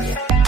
You.